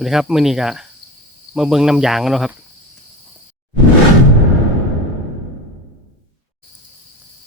วัสดีครับมื้อนี้ก็มาเบิ่งน้ำยางกันเนาะครับ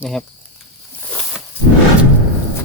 นี่ครับ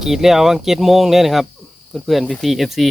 กรีดแล้ววังเจ็ดโมงเนี่ยนะครับ เพื่อนๆพี่ๆเอฟซี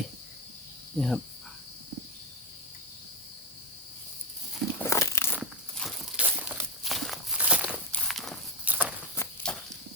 นี่ครับ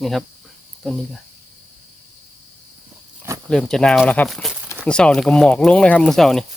นี่ครับต้นนี้ก็เริ่มจะหนาวแล้วครับมือเสาร์นี่ก็หมอกลงนะครับมือเสาร์นี่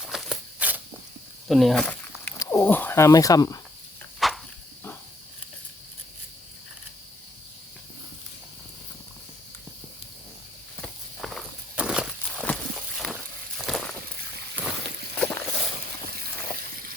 ต้นนี้ครับ โอ้หาไม่ค่ำ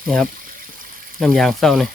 นี่ครับน้ำยางเศร้าเนี่ย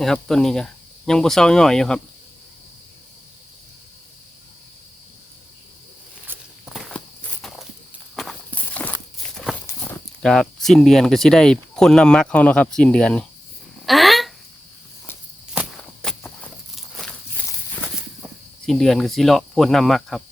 นี่ครับต้นนี้ก็ยังบ่เศร้าหน่อยอยู่ครับกับสิ้นเดือนก็สิได้พ่นน้ำมักเขาเนาะครับ สิ้นเดือนนี่สิ้นเดือนก็สิเลาะพ่นน้ำมักครับ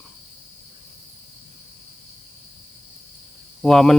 เพราะว่ามัน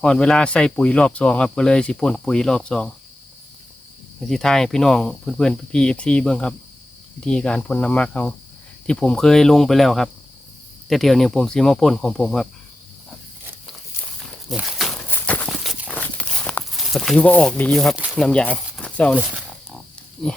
พอนเวลาใส่ปุ๋ยรอบสองครับ ก็เลยสิพ่นปุ๋ยรอบสองก็ สิทายพี่น้องเพื่อนๆพี่เอฟซีเบิ้งครับ วิธีการพ่นน้ำมักเขาที่ผมเคยลงไปแล้วครับ แต่เดี๋ยวนี้ผมสิมาพ่นของผมครับก็ถือว่าออกดีอยู่ครับน้ำยางเจ้านี่นี่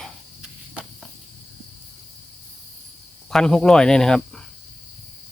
พันหกร้อยเลยนะครับ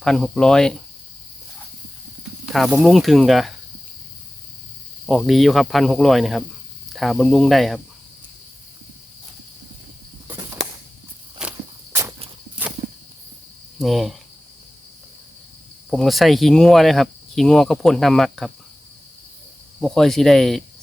พันหกร้อยถ้าบำรุงถึงกะออกดีอยู่ครับพันหกร้อยนะครับถ้าบำรุงได้ครับ นี่ ผมก็ใส่ขี้งัวเลยครับขี้งัวก็พ่นน้ำมักครับบ่ค่อยสิได้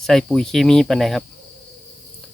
ใส่ปุ๋ยเคมีปานใดครับ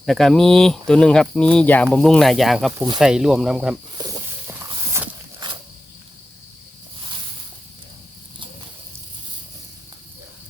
แล้วก็มีตัวหนึ่งครับ มียาบำรุงหน้ายางครับ ผมใส่ร่วมน้ำครับ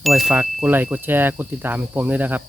ไว้ฝากกดไลค์กดแชร์กดติดตามให้ผมด้วยนะครับ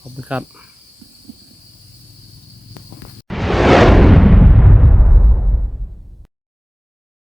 ขอบคุณครับ